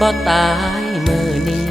บ่ตายมือนี้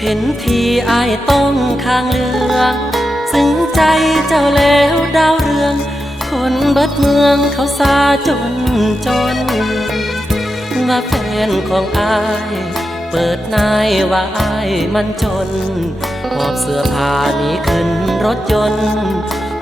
เห็นทีอายต้องข้างเรือซึ้งใจเจ้าแล้วดาวเรือง คนเบิดเมืองเขาซาจนจน ว่าแฟนของอาย เปิดนายว่าอายมันจนหอบเสื้อผ้านี้ขึ้นรถยนต์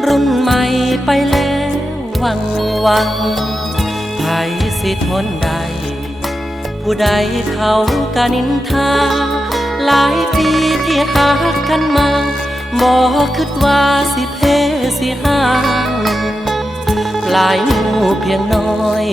รุ่นใหม่ไปแล้ววังวังไผสิทนได้ ผู้ใดเขากานินทา หลายปีที่หากันมาบอกคิดว่าสิเพสิหางปลายนิ้วเพียงน้อย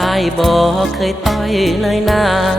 อายบอกเคยต้อยเลยนาง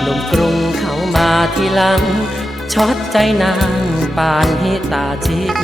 หนุ่มกรุงเขามาทีหลังช็อตใจนางปานให้ตาชิก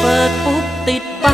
เปิดปุ๊บติดปั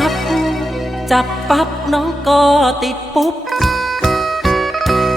จับปั๊บน้องก็ติดปุ๊บ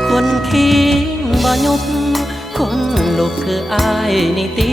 คนคิงบ่ยุบคนลุกคืออายนี่ตี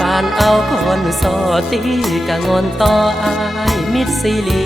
ปานเอาคนสอตีกะงอนต่ออายมิดซีลี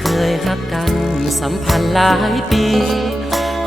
เคยหักกันสัมพันธ์หลายปี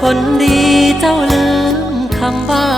คนดีเจ้าลืมคำว่า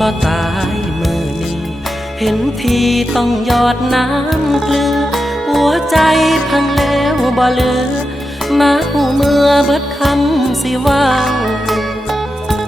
บ่ตายมือนี้ เห็นทีต้องหยอดน้ำเกลือ หัวใจพังแล้วบ่เหลือ มาหูเมื่อเบิดคำสิว่า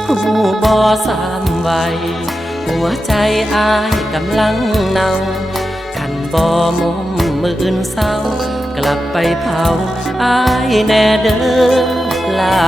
หูบอสามวัยหัวใจอายกำลังเนาขันบอมมมืออื่นเศร้า กลับไปเผาอายแน่เด้อลา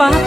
ปั๊บ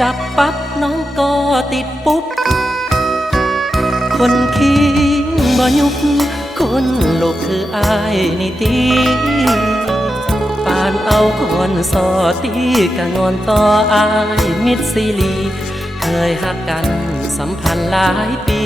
จับปั๊บน้องก็ติดปุ๊บ คนคิงบ่ยุบคนลูกคืออายนี่ตีปานเอาคนสอตีกะงอนต่ออายมิดซีลี เคยหักกันสัมพันธ์หลายปี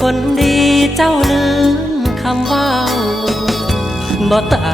คนดีเจ้าลืมคำว่าบ่ตา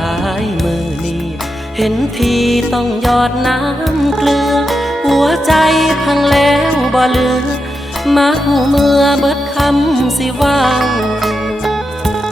ทีต้องหยอดน้ำเกลือ หัวใจพังแล้วบ่เหลือ มาหูเมื่อเบิดคำสิว่า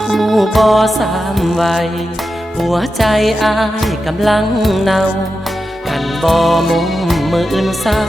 หูบ่สามวัยหัวใจอายกำลังเนากันบ่มุมมืออื่นเศร้า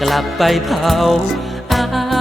กลับไปเผาอ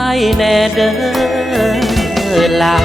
ายแน่เด้อลา